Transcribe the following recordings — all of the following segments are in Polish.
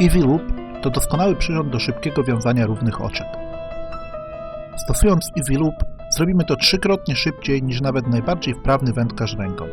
Easy Loop to doskonały przyrząd do szybkiego wiązania równych oczek. Stosując Easy Loop zrobimy to trzykrotnie szybciej niż nawet najbardziej wprawny wędkarz ręką.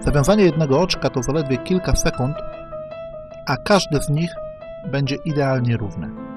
Zawiązanie jednego oczka to zaledwie kilka sekund, a każde z nich będzie idealnie równe.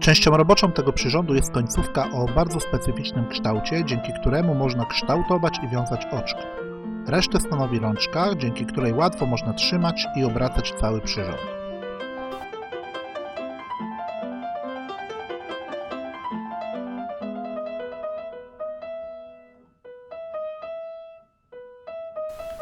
Częścią roboczą tego przyrządu jest końcówka o bardzo specyficznym kształcie, dzięki któremu można kształtować i wiązać oczko. Resztę stanowi rączka, dzięki której łatwo można trzymać i obracać cały przyrząd.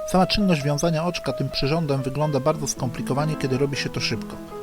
Sama czynność wiązania oczka tym przyrządem wygląda bardzo skomplikowanie, kiedy robi się to szybko.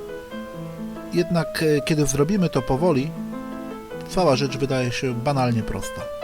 Jednak e, kiedy zrobimy to powoli, cała rzecz wydaje się banalnie prosta.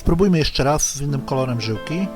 Spróbujmy jeszcze raz z innym kolorem żyłki.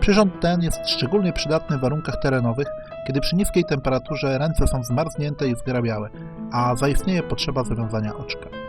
Przyrząd ten jest szczególnie przydatny w warunkach terenowych, kiedy przy niskiej temperaturze ręce są zmarznięte i zgrabiałe, a zaistnieje potrzeba zawiązania oczka.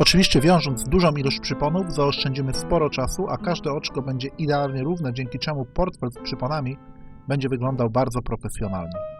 Oczywiście wiążąc dużą ilość przyponów zaoszczędzimy sporo czasu, a każde oczko będzie idealnie równe, dzięki czemu portfel z przyponami będzie wyglądał bardzo profesjonalnie.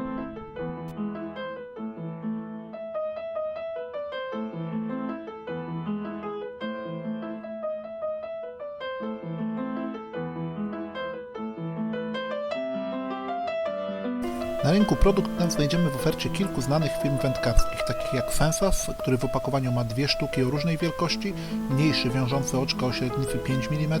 Na rynku produkt ten znajdziemy w ofercie kilku znanych firm wędkarskich, takich jak Sensas, który w opakowaniu ma dwie sztuki o różnej wielkości, mniejszy wiążący oczka o średnicy 5 mm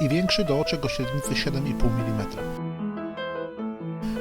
i większy do oczek o średnicy 7,5 mm.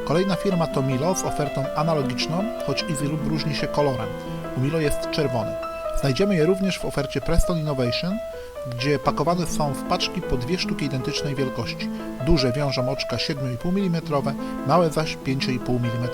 Kolejna firma to Milo z ofertą analogiczną, choć Easy Loop różni się kolorem. U Milo jest czerwony. Znajdziemy je również w ofercie Preston Innovation, gdzie pakowane są w paczki po dwie sztuki identycznej wielkości. Duże wiążą oczka 7,5 mm, małe zaś 5,5 mm.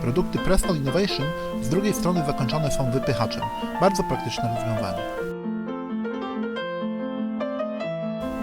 Produkty Preston Innovation z drugiej strony zakończone są wypychaczem. Bardzo praktyczne rozwiązanie.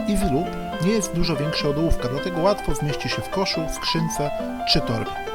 Easy Loop nie jest dużo większy od ołówka, dlatego łatwo zmieści się w koszu, skrzynce czy torbie.